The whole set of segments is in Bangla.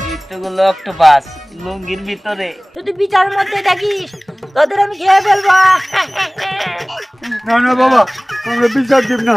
গিফটগুলো অক্টোপাস লুঙ্গির ভিতরে। যদি বিচার মধ্যে থাকিস তোদের আমি খেয়ে ফেলব। না না বাবা আমরা বিচার দিব না।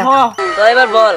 তো এবার বল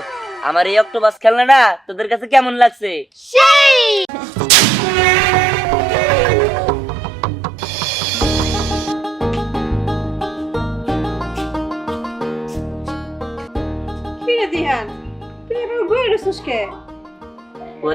আমার এই অক্টোপাস খেলনাটা তোদের কাছে কেমন লাগছে? সেই! দিহান তুই এবার বই রেছিস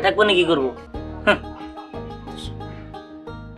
থাকব না কি করব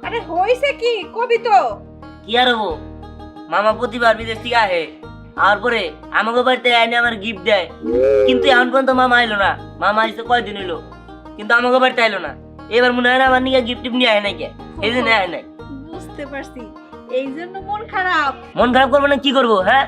আরে হইছে কি? কবি তো। কি আর হব? মামা প্রতিবার বিদেশ থেকে আহে আর পরে আমাকে বাড়িতে আইনে আমার গিফট দেয়। কিন্তু এখন পর্যন্ত মামা আইলো না। মামা আইসে কয়দিন হইল কিন্তু আমাকে বাড়িতে আইলো না। এবার মনে হয় না আমার নিয়ে গিফট টিপ নিয়ে আয় নাই কে এই জন্য আয় নাই। বুঝতে পারছি। এই জন্য মন খারাপ। মন খারাপ করব না কি করব হ্যাঁ?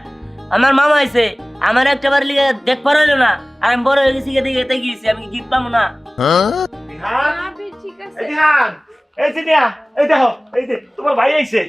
আমার মামা আইছে আমার একটা বার লিগে দেখ পার হইল না আর আমি বড় হয়ে গেছি দেখে গিয়েছি আমি গিফট পাবো না? আবে ঠিক আছে এই ধ্যান এই যে দিয়া এই দেখো এই যে তোমার ভাই আইছে।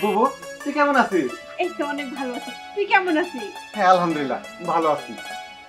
বুবু তুই কেমন আছিস? এই তো অনেক ভালো আছি। তুই কেমন আছিস? হ্যাঁ আলহামদুলিল্লাহ ভালো আছি।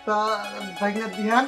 তা ভাইনা দিহান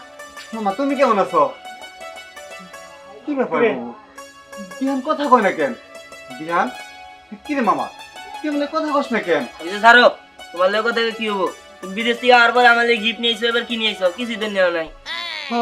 মামা তুমি কেমন আছো? কি ব্যাপার কিরে? বুবু? দিহান কথা কয় না কেন? দিহান কি রে মামা? কথা কস না কেন? এই যে ছাড়ো তোমার লোক থেকে কি হব? বিদেশ থেকে আওয়ার পরে আমার গিফট নিয়েছো এবার কি নিয়েছো কিছুই তো নেওয়া নাই। ও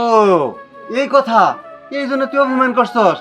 এই কথা এই জন্য তুই অভিমান করছস?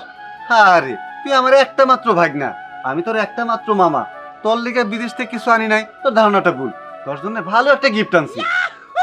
আরে তুই আমার একটা মাত্র ভাগনা। আমি তোর একটা মাত্র মামা। তোর লিগে বিদেশ থেকে কিছু আনি নাই তোর ধারণাটা ভুল। তোর জন্য ভালো একটা গিফট আনছি।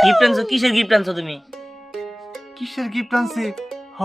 গিফট আনছো? কিসের গিফট আনছো তুমি? কিসের গিফট আনছি? হ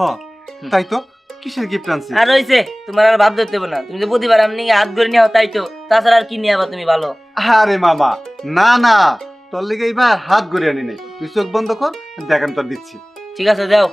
তাই তো? কিসের গিফট আনছি? আর রয়েছে তোমার আর ভাব ধরতে হবে না। তুমি যে প্রতিবার আমি নিয়ে হাত ধরে নেওয়া তাই তো? তাছাড়া আর কি নিয়ে আবার তুমি ভালো? আরে মামা না না। তোর লিগে এবার হাত গড়ে আনি নাই। তুই চোখ বন্ধ কর দেখান তোর দিচ্ছি। ঠিক আছে যাও।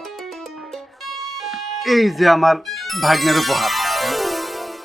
এই যে আমার ভাগ্নের উপহার।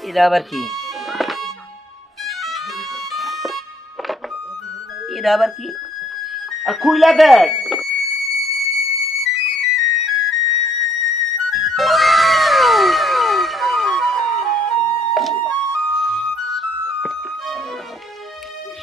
এটা আবার কি? এটা আবার কি? আর খুইলা দেখ।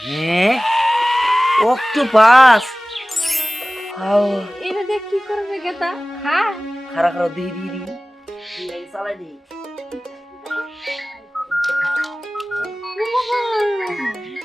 হ্যাঁ অক্টোপাস। হাও। এটা দেখ কি করবে গেতা। খা। খারা খারা দি দি দি চালাই দি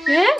হ্যাঁ?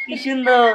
কি সুন্দর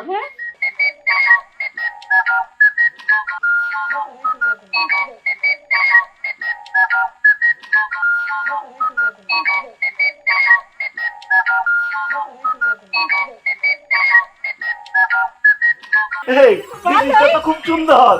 এই জিনিসটা তো খুব সুন্দর।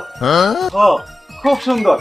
ও খুব সুন্দর।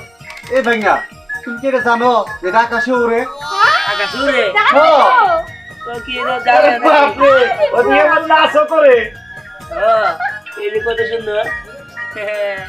এই ভাইয়া তুমি কি এটা জানো এটা আকাশে আকাশ উড়ে? ও, তো কি এটা জানে বাপরে ও দিয়ে আমার নাচও করে। হ্যাঁ, এই কত সুন্দর। হ্যাঁ।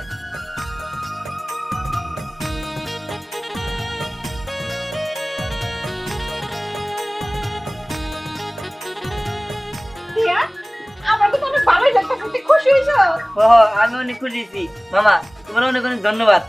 ভালোই লাগছে খুশি হইছো ও আমি অনেক খুশি হয়েছি। মামা তোমার অনেক অনেক ধন্যবাদ।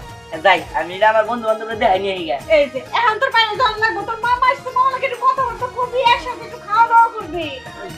যাই আমি আমার বন্ধু বান্ধবদের দেখাই নিয়ে গিয়ে এই যে এখন তোর পায়ে জান লাগবো তোর মামা আসছে মামাকে একটু কথা বলতে করবি একসাথে একটু খাওয়া দাওয়া করবি।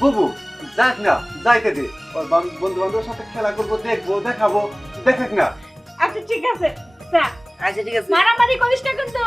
বুবু যাক না যাইতে দে। ওর বন্ধু বান্ধবের সাথে খেলা করব দেখব দেখাবো দেখাক না। আচ্ছা ঠিক আছে যা। আচ্ছা ঠিক আছে। মারামারি করিস না কিন্তু।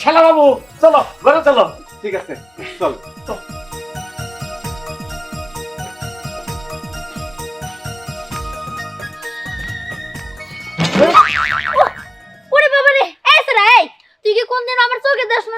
শালা বাবু চলো ঘরে চলো। ঠিক আছে চল। ওরে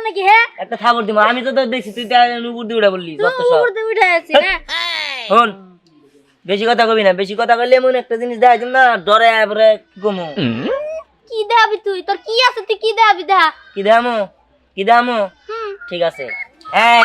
নাকি হ্যাঁ? একটা খাবার দিব আমি তো তোর দেখছি তুই উপর দিয়ে উঠা বললি যত সব। উপর দিয়ে উঠে আছিস না শোন বেশি কথা কবি না বেশি কথা কইলে এমন একটা জিনিস দেখাই দিম না ডরে পরে কি কমু? কি দেখাবি তুই? তোর কি আছে? তুই কি দেখাবি? দেখা। কি দেখামো? কি দেখামো? ঠিক আছে। হ্যাঁ,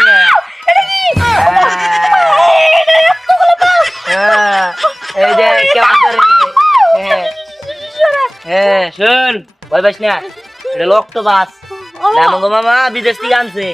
এই যে কেমন করে হ্যাঁ। হ্যাঁ শোন ভয় পাস না। এটা লক্টো বাস আমাকে মামা বিদেশ থেকে আনছে।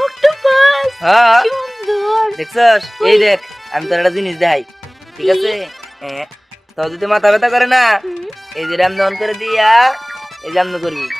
অক্টোপাস হ্যাঁ। সুন্দর। দেখছস? এই দেখ আমি তোর একটা জিনিস দেখাই। ঠিক আছে? হ্যাঁ তো যদি মাথা ব্যথা করে না এই যে রামন অন করে দিয়া এই জামন করবি।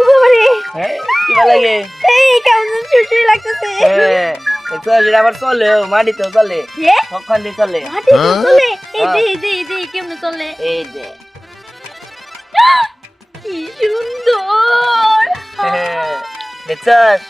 ও হ্যাঁ কি ভালো লাগে? এই কেমন শুশুরি লাগতেছে। হ্যাঁ সেটা আবার চলে মাটিতেও চলে। কখন দিয়ে চলে। মাটি চলে? এই দে এই দে এই দে কেমনে চলে? এই যে। কি সুন্দর! হ্যাঁ, দেখছস?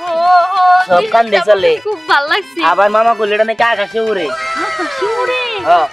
ও ও সব কান দিয়ে চলে। খুব ভালো লাগছে। আবার মামা করলে এটা নাকি আকাশে উড়ে। আকাশে উড়ে? হ্যাঁ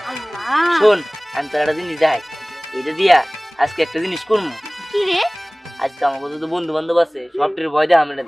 শোন আমি তোর একটা জিনিস দেখাই। এটা দিয়া আজকে একটা জিনিস করব কি রে? আজকে আমার কত বন্ধু বান্ধব আছে সবটির ভয় দেয় আমরা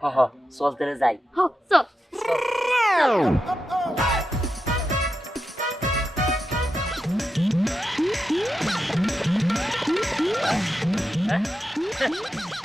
হ হ চল যাই হ চল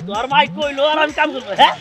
তোর ভাই কইলো আর আমি কাম করব হ্যাঁ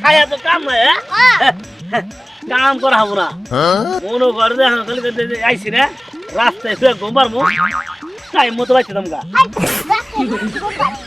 খায়া তো কাম নয় হ্যাঁ কাম করা হব না মনে কর যে আমি খালি করতে যে আইছি রে রাস্তায় শুয়ে টাইম মতো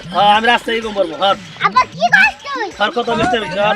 হ্যাঁ আমি রাস্তায় হর কত মিস্টার হর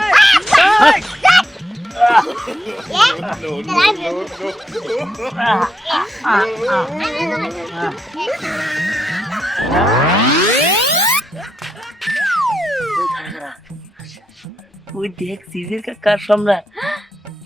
তুই দেখ সিজির কাকার সম্রাট?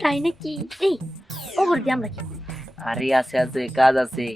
তাই নাকি? এই ওপর দিয়ে আমরা কি আরে আছে আছে কাজ আছে।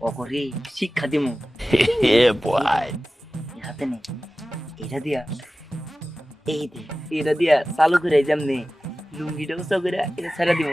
অকরে শিক্ষা দিমু। হাতে নে। এটা দিয়া। এই দে এটা দিয়া চালু করে যেমনি লুঙ্গিটা উঁচা করে এটা ছেড়ে দিব।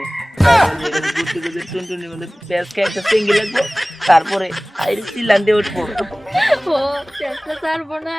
টুনটুনির মধ্যে প্যাঁচ একটা লাগবো। তারপরে আইরে চিল্লান দিয়ে উঠবো। ও চেষ্টা ছাড়বো না।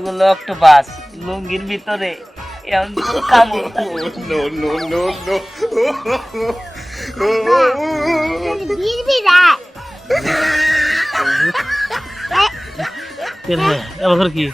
গিফটগুলো অক্টোপাস লুঙ্গির ভিতরে এবার কি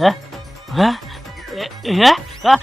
হ্যাঁ হ্যাঁ হ্যাঁ হ্যাঁ?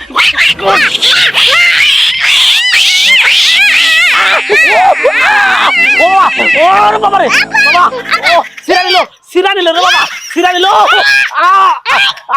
ও বাবা রে বাবা ও সিরা নিল সিরা নিল রে বাবা সিরা দিল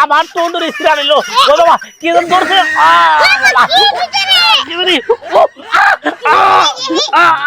আমার তো অন্য সিরা দিল বাবা কি জানি আ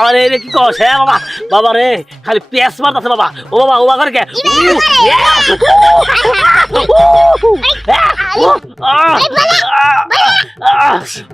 আরে রে কি কস হ্যাঁ বাবা বাবা রে খালি পেস মারতাছে বাবা ও বাবা ও বাবা কে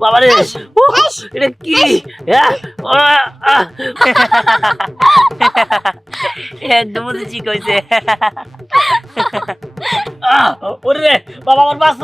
বাবা রে এটা কি হ্যাঁ একদম ঠিক হয়েছে ওরে বাবা আমার বাস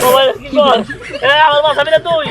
বাবা কি কর হ্যাঁ আমার বাস আমি তুই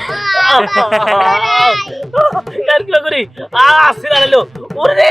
আর কি করি আ সিরা নিল ওরে রে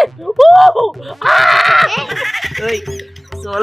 ওই চল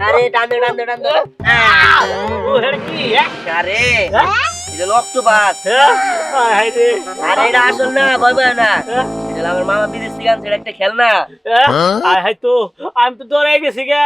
আরে ও হেড কি হ্যাঁ আরে হ্যাঁ? অক্টোপাস হ্যাঁ হাই রে। আরে এটা আসল না ভয় পায় না। হ্যাঁ? এটা আমার মামা বিদেশ থেকে আনছে একটা খেলনা। আয় হাই তো আমি তো ডরে গেছি গে।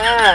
হ্যাঁ।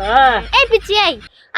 হ্যাঁ। এই পিচি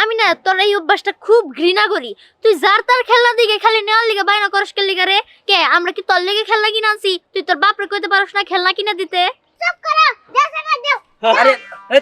আমি না তোর এই অভ্যাসটা খুব ঘৃণা করি। তুই যার তার খেলনা দিকে খালি নেওয়ার লিগে বাইনা করস কে লিগা রে? কে আমরা কি তোর লিগে খেলনা কিনা আনছি? তুই তোর বাপরে কইতে পারস না খেলনা কিনা দিতে? চুপ করো দেখা না দেও। আরে এই,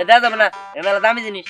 এ যাবে না। এ মেলা দামি জিনিস।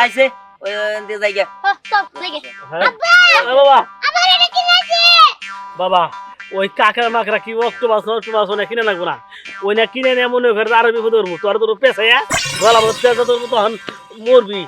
আইসে ওই ওই দিয়ে যাই গিয়া বাবা ওই কাকড়া মাকড়া কি অক্টোবাস অক্টোবাস ওনে কিনে লাগবো না ওই না কিনে নিয়ে মনে করে আরও বিপদ ধরবো তোর তোর পেছাইয়া গলা পেঁচা ধরবো তখন মরবি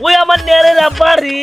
ওই আমার নেড়ে রাব্বারি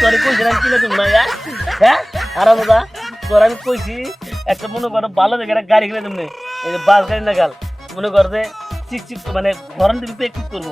তোর কইছি না কিনে তুমি না হ্যাঁ আর দাদা তোর আমি কইছি একটা মনে করো ভালো দেখে একটা গাড়ি কিনে তুমি এই যে বাস গাড়ি না গাল মনে কর যে চিক চিক মানে ঘরন দিবি প্র্যাকটিস করব।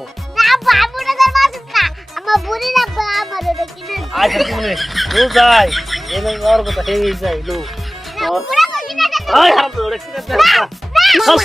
আচ্ছা তুমি ও যাই এনে আর কথা হেই যাই লো। পুরা কইছি না? আই হারাম তো ওরে কিনে দে চল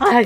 চল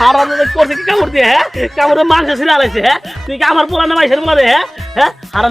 হারাম করছে কি কামড় দিয়ে হ্যাঁ? কামড়ে মাংস ছিঁড়ে আলাইছে হ্যাঁ? তুই কি আমার পোলা না মাইসের পোলা রে হ্যাঁ? হ্যাঁ হারাম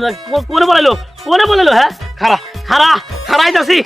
কোনে বলাইলো? কোনে বলাইলো হ্যাঁ? খারা খারা খারাই যাচ্ছি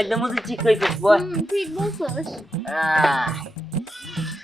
একদম ঠিক হয়েছিস ঠিক বলছস।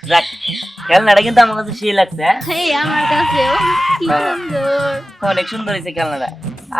যাক খেলনাটা কিন্তু আমার কাছে সেই লাগছে এই আমার কাছেও অনেক সুন্দর হয়েছে খেলনাটা।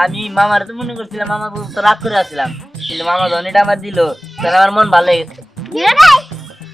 আমি মামার তো মনে করছিলাম মামা তো রাগ করে আসছিলাম। কিন্তু মামা এটা আমার দিল তখন আমার মন ভালো লেগেছে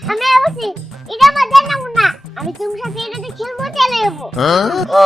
আমি বলছি এটা আমার জানা না আমি তোমার সাথে এটাতে খেলব চলে যাব ও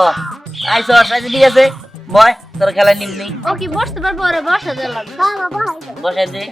আইসো আইসো ঠিক আছে বয় তোর খেলা নিমনি ও বসতে পারব আরে বসা দিলাম বাবা বহাই দাও বসে দে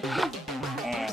হ্যাঁ।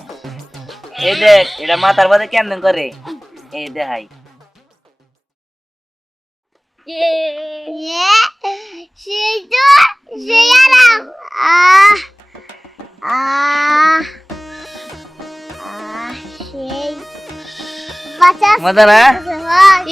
এই দেখ এটা মাথার বাদে কেমন করে এই দেখাই সেই মজা না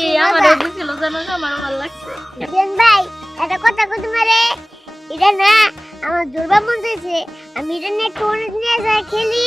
এই আমার দিছিল জানো আমার ভালো লাগছে। দেন ভাই একটা কথা কই তোমারে এটা না আমার দুর্বা মন চাইছে আমি এটা নিয়ে একটু নিয়ে যাই খেলি।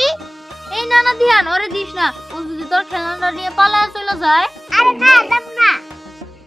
এই না না ধ্যান ওরে দিস না। ও যদি তোর খেলনাটা নিয়ে পালায় চলে যায়। আরে না যাব না।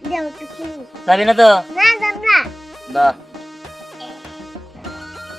দেও একটু খেলি। যাবি না তো? না যাব না। দাও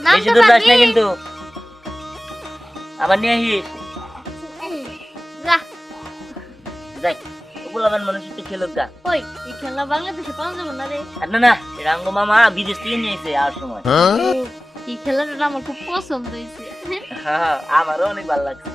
বেশি দূর যাস না কিন্তু। আবার নিয়ে আসিস। যাই? ওগুলাবেন মানুষ একটু খেলুক গা। ওই এই খেলনা বাংলাদেশে পাওয়া যাবে না রে। না না এটা মামা বিদেশ থেকে নিয়ে এসে আর সময়। এই খেলনাটা আমার খুব পছন্দ হয়েছে। হ্যাঁ, আমারও অনেক ভালো লাগছে।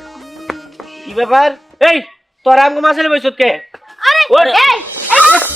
কি ব্যাপার? এই তোর আমগো মাছের বইছত কে? আরে এই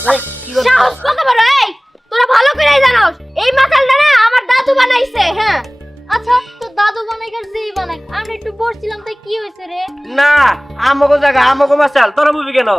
ওই, কি করছিস? সাহস কত বড় এই তোরা ভালো করে জানোস এই মাথালটা না আমার দাদু বানাইছে হ্যাঁ। আচ্ছা দাদু বানাইকার যেই বানাই। আমি একটু বসছিলাম তাই কি হয়েছে রে? না আমগো জায়গা আমগো মাছাল তোরা বুঝবি কেন?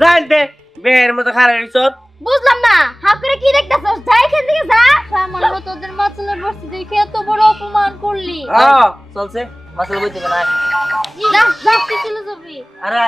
জানতে বেহের মতো খারাপ রিসত বুঝলাম না হাফ করে কি দেখতাছস? যা এখান থেকে যা। সামান্য তোদের মাছলের বসতে দেখে এত বড় অপমান করলি। হ্যাঁ চলছে মাছের বইতে না যা যা চলে যাবি। আরে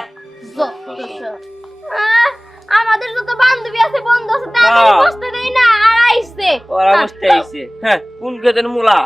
আহ, আমাদের যত বান্ধবী আছে বন্ধু আছে তাদের। বসতে দেই না আর আইছে ওরা বসতে আইছে হ্যাঁ কোন খেতেন মুলা?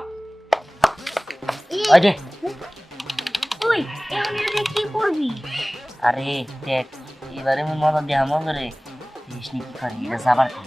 ওই যে ওই এখন এটা কি করবি? আরে দেখ এবারে মন মতো দেহা মন করে কৃষ্ণ কি করে এটা যাবার কি?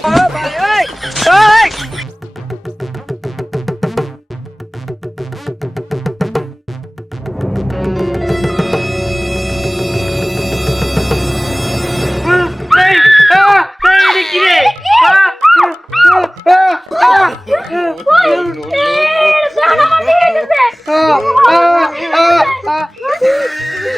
কেউ তার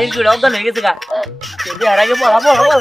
এই গুড় অজ্ঞান হয়ে গেছে গা। যদি আর আগে বলা বলা বলা।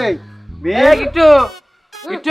এই মেয়ে। একটু একটু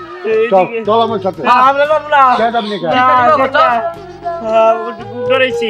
চল চল আমার সাথে আমরা যাব না কেন আপনি কেন? হ্যাঁ, ডরাইছি।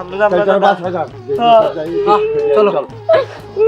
আমরা যাব না, চল, বাস বাজার। হ্যাঁ, হ্যাঁ, চলো চলো।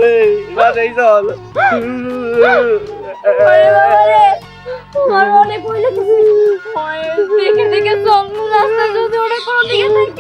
এই, চল। ভয় লাগতেছে ভয় দেখে দেখে জঙ্গল রাস্তা যদি ওটা কোনো দিকে থাকে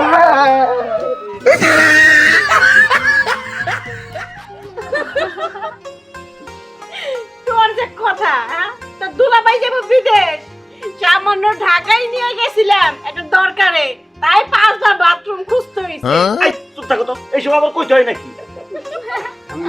গেছিলাম একটা দরকারে। তাই পাঁচবার বাথরুম খুঁজতে হয়েছে এই চুপ থাকো তো। এই সময় আবার কইতে হয় নাকি?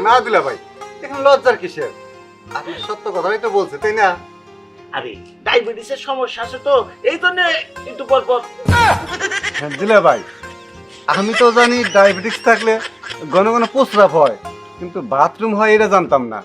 না দিলা ভাই এখানে লজ্জার কিসের? আপনি সত্য কথাই তো বলছে তাই না? আরে ডায়াবেটিসের সমস্যা আছে তো এই জন্য একটু পর পর। হ্যাঁ, দিলা ভাই। আমি তো জানি ডায়াবেটিস থাকলে ঘন ঘন প্রস্রাব হয় কিন্তু বাথরুম হয় এটা জানতাম না।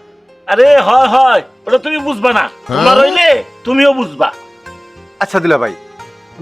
আরে হয় হয় ওটা তুমি বুঝবা না। তোমার হইলে তুমিও বুঝবা। আচ্ছা দিলা ভাই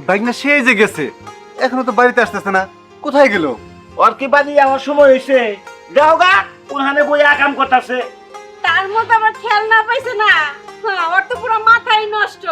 বাইক না সেই যে গেছে। এখনও তো বাড়িতে আসতেছে না। কোথায় গেল? ওর কি বাড়ি? আমার সময় হয়েছে যাও গা কোনখানে বইয়া কাম করতেছে। তার মধ্যে আমার খেয়াল না পাইছে না। হ্যাঁ, ওর তো পুরো মাথাই নষ্ট।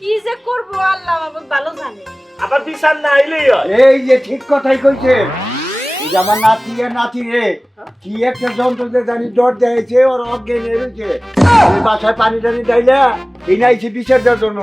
কি যে করব আল্লাহ বাবা ভালো জানে। আবার বিশাল না আইলেই এই যে ঠিক কথাই কইছে এই যে আমার নাতি আর নাতি রে কি একটা যন্ত্র যে জানি ডর দিয়েছে ওর অজ্ঞান রয়েছে আমি বাসায় পানি টানি দেয়লা এই নাইছে বিচার দেওয়ার জন্য।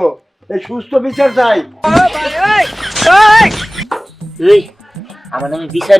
এই সুস্থ বিচার চাই। এই আমার নামে বিচার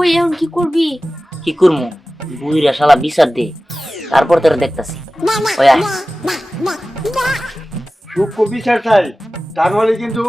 ওই এখন কি করবি? কি করব বুইরা শালা বিচার দে। তারপর তোরা দেখতাছি। ওই আয়। সূক্ষ্ম বিচার চাই। তা নাহলে কিন্তু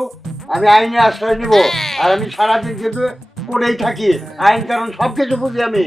আমি আইনে আশ্রয় নিব। আর আমি সারাদিন কিন্তু করেই থাকি। আইন কারণ সবকিছু বুঝি আমি।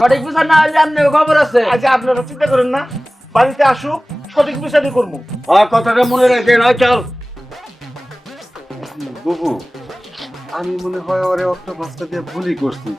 সঠিক বিচার না হইলে আপনার খবর আছে। আচ্ছা আপনারা চিন্তা করেন না। বাড়িতে আসুক সঠিক বিচারই করব। আর কথাটা মনে রাখেন হয় চল। বুবু আমি মনে হয় ওরে অত বাচ্চা দিয়ে ভুলই করছি।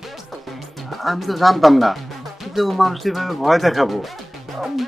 আমি তো জানতাম না ও মানুষ এভাবে ভয় দেখাবো।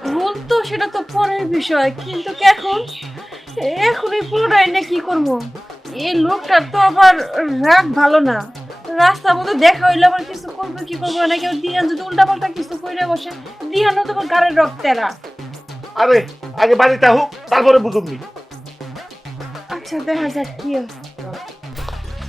ভুল তো সেটা তো পরের বিষয় কিন্তু এখন এখন এই পুরোটাই না কি করব? এই লোকটার তো আবার রাগ ভালো না। রাস্তার মধ্যে দেখা হইলে আবার কিছু করবে কি করবে? না কেউ দিহান যদি উল্টা পাল্টা কিছু কইরে বসে? দিহানও তো গাড়ির রক্তেরা। আরে আগে বাড়িতে হোক তারপরে বুঝুননি আচ্ছা দেখা যাক কি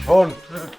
শোন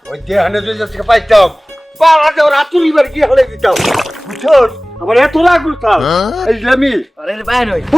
ওই দেহানে যদি আজকে পাইতাম। পাড়াতে ওর আতুরি বার কি হলে দিতাম। বুঝছস? আমার এত রাগ করতাম। ইসলামি আরে বাইর হই ও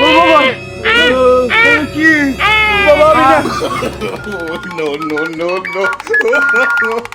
বাবা ও, কি? বাবা আমি না।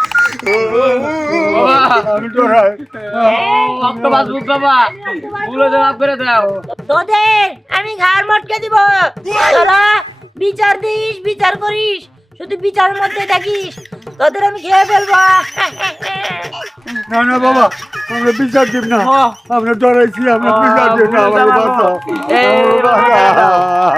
আমি তোদের ঘাড় মটকে দিব। তোরা বিচার দিস বিচার করিস। শুধু বিচার মধ্যে থাকিস। তোদের আমি খেয়ে ফেলব। না না বাবা আমরা বিচার দিব না। আমরা ডরাইছি আমরা বিচার দিব না আমার বাচ্চা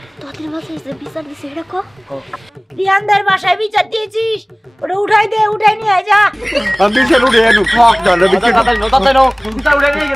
যে বিচার দিছে এটা কো রিয়ানদের বাসায় বিচার দিয়েছিস? ওটা উঠাই দে উঠাই নিয়ে আয় যা। আমি বিচার উঠে আনু ফাঁক না না বিচার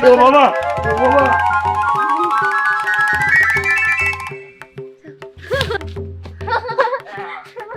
ও বাবা ও বাবা।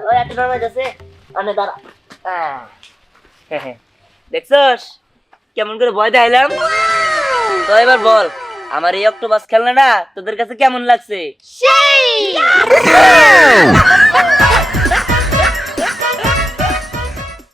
ওই একটা নরমাল আছে অনেক দাঁড়া। দেখছস? কেমন করে ভয় দেখাইলাম? তো এবার বল। আমার এই অক্টোবাস খেলনা না তোদের কাছে কেমন লাগছে? সেই!